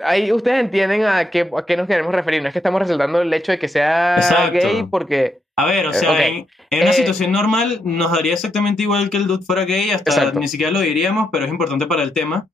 Ahí ustedes entienden a qué, a qué nos queremos referir. No es que estamos resaltando el hecho de que sea Exacto. gay porque. A ver, o Eh, sea, en, en una Eh, situación normal nos daría exactamente igual que el dude fuera gay, hasta Exacto. ni siquiera lo diríamos, pero es importante para el tema.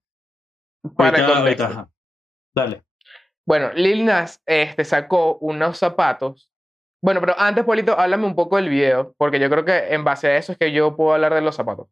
Para el contexto. Dale. Bueno, Lil Nas este, sacó unos zapatos. Bueno, pero antes, Polito, háblame un poco del video, porque yo creo que en base a eso es que yo puedo hablar de los zapatos.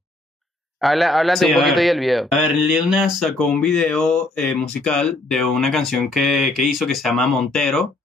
Habla, háblate Sí, un poquito ver. ahí del video. A ver, Lil Nas sacó un video eh, musical de una canción que, que hizo que se llama Montero,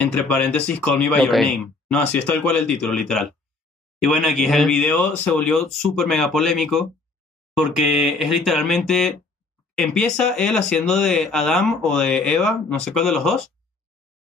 entre paréntesis, Call Me By Your. Name. No, así es tal cual el título, literal. Y bueno, aquí el Ujú. video se volvió súper mega polémico porque es literalmente, empieza él haciendo de Adán o de Eva, no sé cuál de los dos,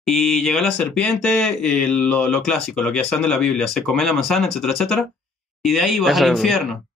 y llega la serpiente, eh, lo, lo clásico, lo que ya saben de la Biblia, se come la manzana, etcétera, etcétera. y de ahí vas al Exacto. infierno.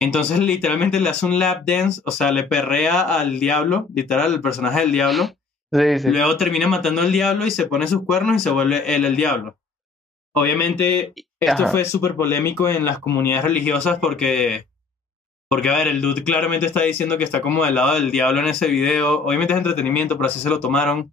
Entonces literalmente le hace un lap dance, o sea, le perrea al diablo, literal, el personaje del diablo. Sí, sí. Luego termina matando al diablo y se pone sus cuernos y se vuelve él el diablo. Obviamente, esto Ajá. fue súper polémico en las comunidades religiosas porque, porque, a ver, el dude claramente está diciendo que está como del lado del diablo en ese video. Obviamente es entretenimiento, pero así se lo tomaron.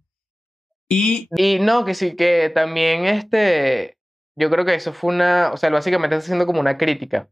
Y Y no, que sí, que también este, yo creo que eso fue una, o sea, básicamente está haciendo como una crítica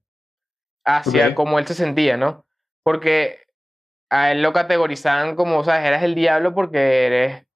hacia Ok. cómo él se sentía, ¿no? Porque a él lo categorizaban como, o sea, eras el diablo porque eres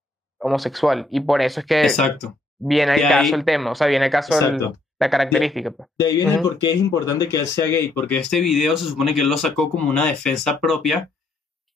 homosexual. Y por eso es que exacto. viene al de caso ahí- el tema, o sea, viene al caso el- la característica. pues. De ahí viene el por qué es importante que él sea gay, porque este video se supone que él lo sacó como una defensa propia,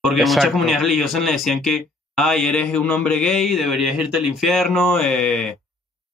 porque muchas comunidades religiosas le decían que, ay, eres un hombre gay, deberías irte al infierno, eh,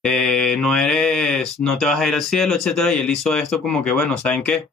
eh, no eres, no te vas a ir al cielo, etcétera, y él hizo esto como que, bueno, ¿saben qué?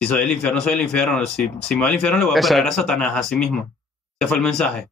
Si soy del infierno, soy del infierno, si, si me voy al infierno le voy a pegar a. Satanás a sí mismo. Ese fue el mensaje.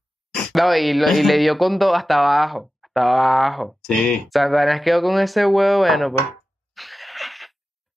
No, y, lo- y le dio con todo hasta abajo, hasta abajo. Sí. Satanás quedó con ese huevo, bueno, pues.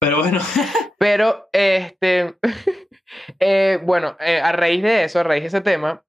Pero bueno, Pero, este, eh, bueno, eh, a raíz de eso, a raíz de ese tema,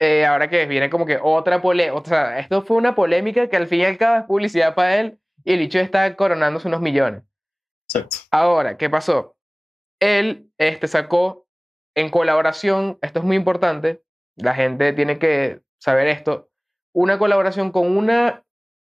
eh, ahora que viene como que otra polémica, o sea, esto fue una polémica que al fin y al cabo es publicidad para él y el bicho está coronándose unos millones. exacto. Ahora, ¿qué pasó? Él este, sacó en colaboración, esto es muy importante, la gente tiene que saber esto, una colaboración con una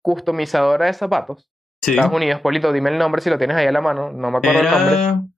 customizadora de zapatos. Sí. Estados Unidos, Polito, dime el nombre si lo tienes ahí a la mano, no me acuerdo el nombre.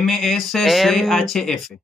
MSCHF.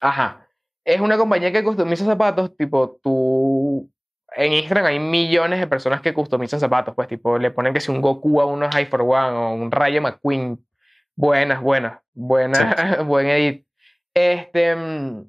Ajá. Es una compañía que customiza zapatos, tipo, tú... En Instagram hay millones de personas que customizan zapatos, pues, tipo, le ponen que si un Goku a unos High for One o un Rayo McQueen. Buenas, buenas, buenas, buen edit. Este... mm,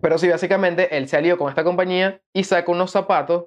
Pero sí, básicamente, él se alió con esta compañía y saca unos zapatos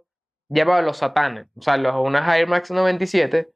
llamados los Satanes. O sea, los, unas Air Max 97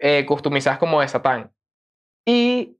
eh, customizadas como de Satán. Y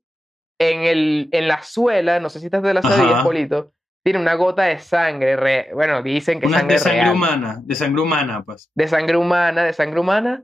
en, el, en la suela, no sé si estás de la sabías. Polito, tiene una gota de sangre. re- bueno, dicen que Una sangre de sangre real. humana, de sangre humana, pues. De sangre humana, de sangre humana,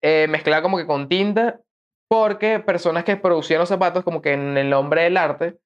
eh, mezclada como que con tinta, porque personas que producían los zapatos, como que en el nombre del arte,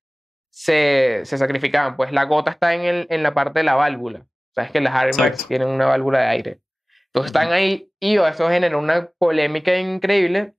se, se sacrificaban. Pues la gota está en, el, en la parte de la válvula. Sabes que las Air Max tienen una válvula de aire. Entonces están ahí y eso generó una polémica increíble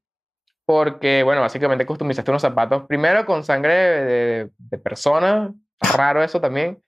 porque, bueno, básicamente customizaste unos zapatos primero con sangre de, de persona, raro eso también,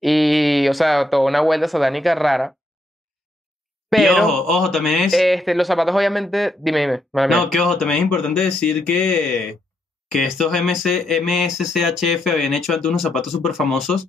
y, o sea, toda una vuelta satánica rara. Y Pero, ojo, ojo, también es... este, los zapatos obviamente, dime, dime. No, que ojo, también es importante decir que, que estos MC, MSCHF habían hecho antes unos zapatos súper famosos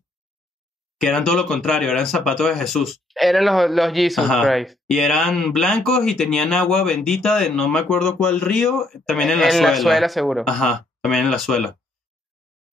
que eran todo lo contrario, eran zapatos de Jesús. Eran los, los Jesus Ajá. Christ. Y eran blancos y tenían agua bendita de no me acuerdo cuál río, también en la suela. suela seguro. Ajá, también en la suela.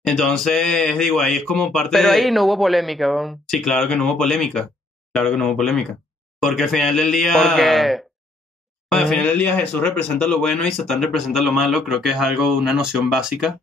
Entonces, digo, ahí es como parte Pero de... ahí no hubo polémica, weón. Sí, claro que no hubo polémica. Claro que no hubo polémica. Porque al final del día... Porque... Bueno, al final del día Jesús representa lo bueno y Satán representa lo malo, creo que es algo, una noción básica.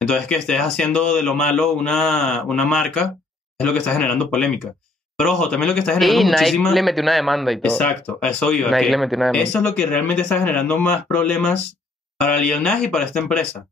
Entonces que estés haciendo de lo malo una, una marca es lo que está generando polémica. Pero ojo, también lo que está Y generando Nike muchísima... le metió una demanda y todo. Exacto, a eso iba. Nike le metió una demanda. eso es lo que realmente está generando más problemas para Lil y para esta empresa.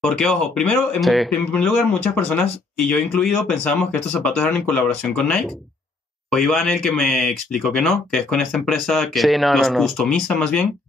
Porque, ojo, primero, en, Sí. en primer lugar, muchas personas, y yo incluido, pensábamos que estos zapatos eran en colaboración con Nike. Fue Iván el que me explicó que no, que es con esta empresa que Sí, no, los no, no. customiza más bien.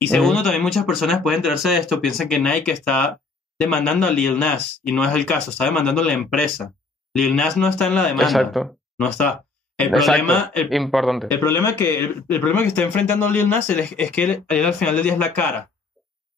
Y segundo, también muchas personas pueden enterarse de esto, piensan que Nike está demandando a Lil Nas, y no es el caso, está demandando a la empresa. Lil Nas no está en la demanda, Exacto. no está. El Exacto. problema, el, Importante. el problema que el, el problema que está enfrentando Lil Nas es, es que él, él al final del día es la cara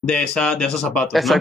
de esa de esos zapatos, ¿no?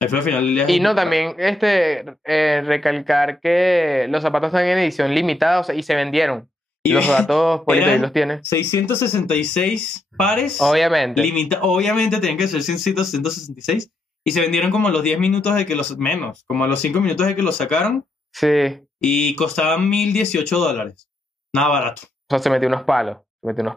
Exactamente. Al final del día es Y no, también este, eh, recalcar que los zapatos están en edición limitada o sea, y se vendieron. y los datos, eran- los tiene. 666 pares. Obviamente. limita- obviamente tenían que ser 166 y se vendieron como a los 10 minutos de que los menos, como a los 5 minutos de que los sacaron Sí. y costaban 1018 dólares. Nada barato. O sea, se metió unos palos. Se metió unos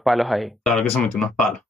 palos ahí. Claro que se metió unos palos.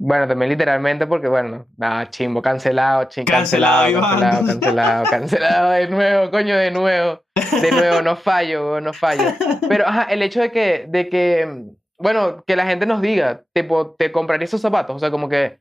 Bueno, también literalmente porque, bueno, nada, chimbo, cancelado, ching, Cancelado, cancelado, cancelado, cancelado, de nuevo, coño, de nuevo, de nuevo, no fallo, no fallo. Pero, ajá, el hecho de que, de que, bueno, que la gente nos diga, tipo, te compraré esos zapatos, o sea, como que,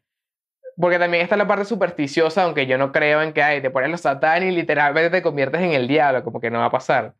porque también está la parte supersticiosa, aunque yo no creo en que hay, te pones los satán y literalmente te conviertes en el diablo, como que no va a pasar.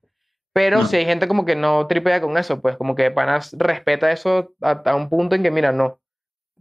Pero No. si hay gente como que no tripea con eso, pues como que panas respeta eso hasta un punto en que, mira, no,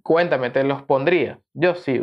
cuéntame, te los pondría. Yo sí.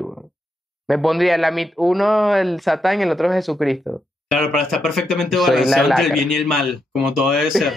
Me pondría la mit uno el satán y el otro Jesucristo. Claro, para estar perfectamente balanceado entre el bien y el mal, como todo debe ser.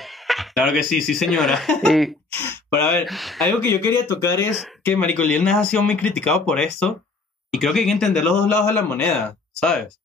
Claro que sí, sí, señora. Y Pero a ver, algo que yo quería tocar es que Marico Lil Nas ha sido muy criticado por esto. Y creo que hay que entender los dos lados de la moneda, ¿sabes?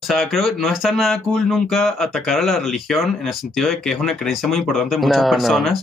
O sea, creo que no está nada cool nunca atacar a la religión en el sentido de que es una creencia muy importante de muchas No, no.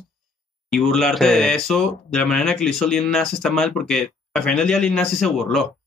Y burlarte Sí. de eso de la manera que lo hizo Lil Nas está mal porque al final del día Lil Nas sí se burló. O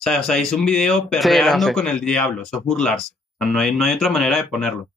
sea, o sea hizo un video perreando sí. con el diablo. Eso es burlarse. O sea, no, hay, no hay otra manera de ponerlo.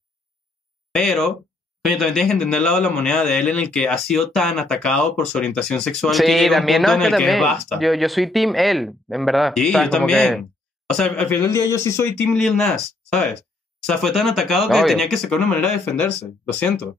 Pero, coño, también tienes que entender el lado de la moneda de él en el que ha sido tan atacado por su orientación sexual que sí, un también, no, en que el que también. basta. Yo, yo soy team él, en verdad. Sí, ¿Sabes? yo Como que- también. O sea, al final del día yo sí soy Team Lil Nas, ¿sabes? O sea, fue tan atacado que Obvio. tenía que sacar una manera de defenderse. Lo siento.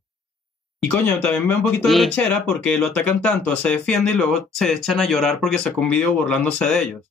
Y coño, también me da un poquito de lechera porque lo atacan tanto, se defiende y luego se echan a llorar porque sacó un video burlándose de ellos.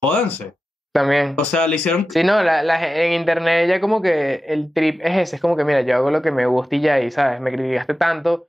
Jódanse. También. O sea, le hicieron. Sí, no, la, la- en internet ya como que el trip es ese, es como que mira, yo hago lo que me gusta y ya, y sabes, me criticaste tanto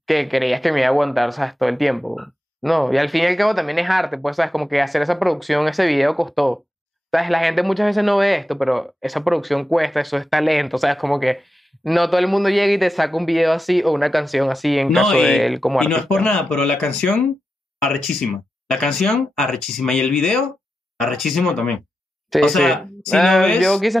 que creías que me iba a aguantar, sabes, todo el tiempo. No, y al fin y al cabo también es arte, pues, sabes, como que hacer esa producción, ese video costó. Sabes, la gente muchas veces no ve esto, pero esa producción cuesta, eso es talento, sabes, como que no todo el mundo llega y te saca un video así o una canción así en No, caso y, de él como y no es por artista. nada, pero la canción, arrechísima. La canción, arrechísima. Y el video, arrechísimo también. Sí, o sea, sí. si Ah, ves- Yo quizás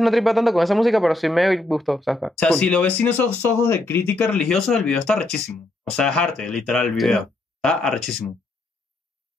no tripeo tanto con esa música, pero sí me gustó. O sea, O sea, cool. si lo ves sin esos ojos de crítica religiosa, el video está arrechísimo. O sea, es arte, literal, el video. Está arrechísimo.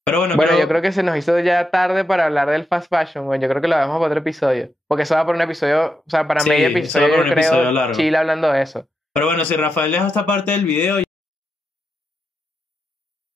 Pero bueno, Bueno, creo- yo creo que se nos hizo ya tarde para hablar del fast fashion, güey. Yo creo que lo dejamos para otro episodio. Porque eso va por un episodio, o sea, para Sí, medio episodio, yo creo, episodio largo. Chile hablando de eso. Pero bueno, si Rafael deja esta parte del video.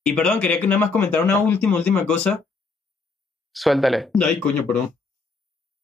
Y, perdón, quería que nada más comentar una última, última cosa. Suéltale. Ay, coño, perdón.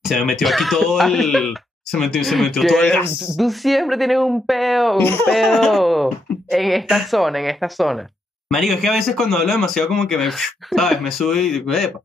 Se me metió aquí todo el. Se metió, se metió todo el gas. tú siempre tienes un peo, un peo en esta zona, en esta zona. Marico, es que a veces cuando hablo demasiado, como que me. ¿Sabes? Me sube y digo, epa.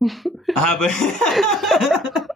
Ajá, pero.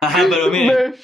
Ajá, pero mire.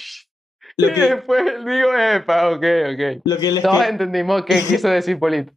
Lo y que, después digo, epa, ok, ok. lo que les Todos que- entendimos qué quiso decir Polito.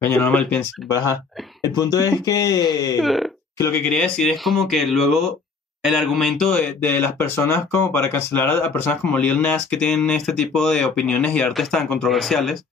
Coño, no mal pienso. Pero ajá. El punto es que. que lo que quería decir es como que luego el argumento de, de las personas como para cancelar a, a personas como Lil Nas que tienen este tipo de opiniones y artes tan controversiales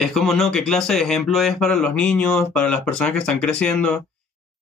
es como no, qué clase de ejemplo es para los niños, para las personas que están creciendo.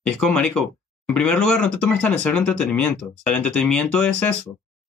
Y es como, marico, en primer lugar no te tomes tan en serio el entretenimiento. O sea, el entretenimiento es eso.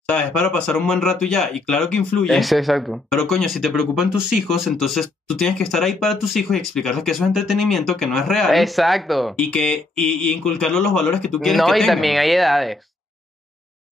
O sea, es para pasar un buen rato y ya. Y claro que influye. Ese, exacto. Pero coño, si te preocupan tus hijos, entonces tú tienes que estar ahí para tus hijos y explicarles que eso es entretenimiento, que no es real Exacto. y que y, y inculcarles los valores que tú quieres No, que y tengan. también hay edades.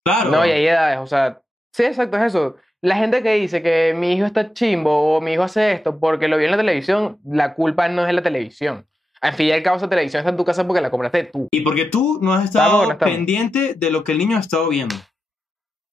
Claro. No, y hay edades, o sea, sí, exacto, es eso. La gente que dice que mi hijo está chimbo o mi hijo hace esto porque lo vio en la televisión, la culpa no es de la televisión. Al fin y al cabo, esa televisión está en tu casa porque la compraste tú. Y porque tú no has estado no pendiente de lo que el niño ha estado viendo.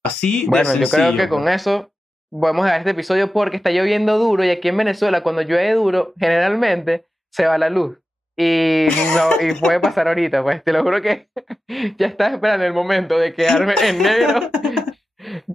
Así de Bueno, yo creo que con eso podemos dejar este episodio porque está lloviendo duro y aquí en Venezuela, cuando llueve duro, generalmente se va la luz. Y, no, y puede pasar ahorita, pues te lo juro que ya estás esperando el momento de quedarme en negro.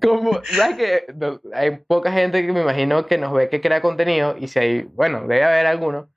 Como, ¿sabes que Hay poca gente que me imagino que nos ve que crea contenido y si hay, bueno, debe haber alguno.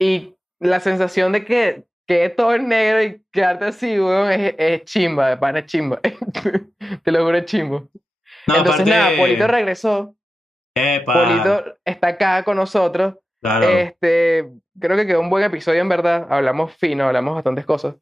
Y la sensación de que quede todo en negro y quedarte así, weón, es, es chimba, de pana es chimba. te lo juro, es chimbo. No, Entonces, aparte- nada, Polito regresó. Epa, Polito está acá con nosotros. claro. Este, creo que quedó un buen episodio, en verdad. Hablamos fino, hablamos bastantes cosas.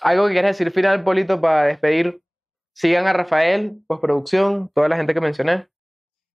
¿Algo que quieras decir final, Polito, para despedir? Sigan a Rafael, postproducción, toda la gente que mencioné.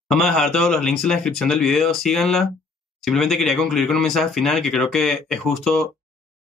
Vamos a dejar todos los links en la descripción del video, síganla. Simplemente quería concluir con un mensaje final que creo que es justo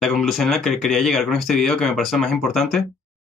la conclusión a la que quería llegar con este video, que me parece lo más importante.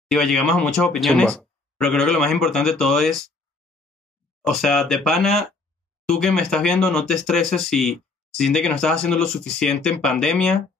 Digo, llegamos a muchas opiniones, pero creo que lo más importante de todo es, o sea, de pana, tú que me estás viendo, no te estreses si, si sientes que no estás haciendo lo suficiente en pandemia.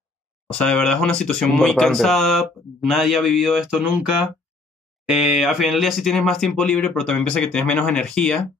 O sea, de verdad es una situación muy Importante. cansada, nadie ha vivido esto nunca. Eh, al final del día sí tienes más tiempo libre, pero también piensa que tienes menos energía.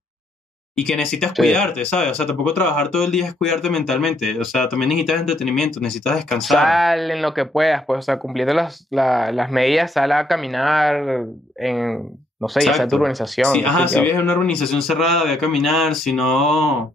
y que necesitas Sí. cuidarte, ¿sabes? O sea, tampoco trabajar todo el día es cuidarte mentalmente. O sea, también necesitas entretenimiento, necesitas descansar. Sal en lo que puedas, pues, o sea, cumpliendo las, la- las medidas, sal a caminar en, no sé, ya sea tu Exacto. urbanización. Sí, ajá, sé si vives en una urbanización cerrada, ve a caminar, si no...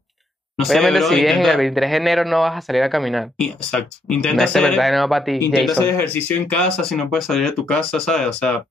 No sé, Obviamente, bro, si vives en intenta- el 23 de enero, no vas a salir a caminar. Exacto. No Intenta de hacer, verdad no para ti, intenta hacer ejercicio en casa si no puedes salir de tu casa, ¿sabes? O sea,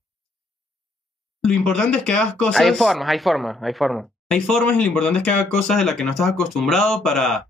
lo importante es que hagas cosas... Hay formas, hay formas, hay formas. Hay formas y lo importante es que hagas cosas de las que no estás acostumbrado para,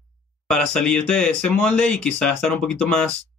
para salirte de ese molde y quizás estar un poquito más,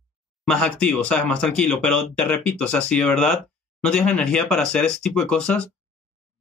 más activo, ¿sabes? Más tranquilo. Pero te repito, o sea, si de verdad no tienes la energía para hacer ese tipo de cosas,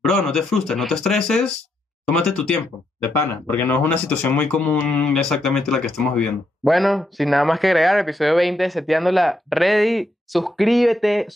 bro, no te frustres, no te estreses, tómate tu tiempo, de pana, porque no es una situación muy común exactamente la que estamos viviendo. Bueno, sin nada más que agregar, episodio 20 de Seteando la Ready. Suscríbete.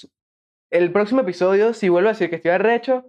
El próximo episodio, si vuelvo a decir que estoy arrecho,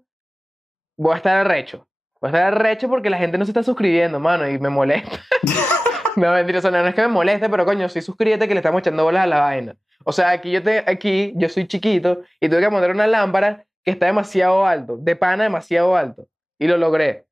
voy a estar arrecho. Voy a estar arrecho porque la gente no se está suscribiendo, mano, y me molesta. no, mentira, o sea, no es que me moleste, pero coño, sí suscríbete que le estamos echando bolas a la vaina. O sea, aquí yo, te, aquí yo soy chiquito y tuve que montar una lámpara que está demasiado alto, de pana demasiado alto, y lo logré.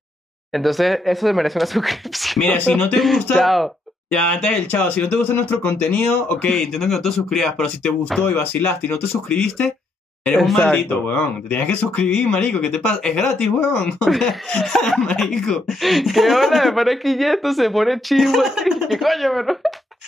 Entonces, eso se merece una suscripción. Mira, si no te gusta, Chao. ya antes del chao, si no te gusta nuestro contenido, ok, intento que no te suscribas, pero si te gustó y vacilaste y no te suscribiste, eres un maldito, weón. Te tienes que suscribir, marico, ¿qué te pasa? Es gratis, weón. marico, ¿Qué hora? Me parece que esto se pone chivo. ¿Qué coño, pero?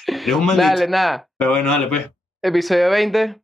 eres un maldito. Dale, nada. Pero bueno, dale, pues. Episodio 20.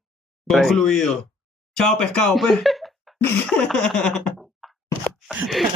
Ready. Concluido. Chao, pescado, pues.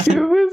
¿Qué fue?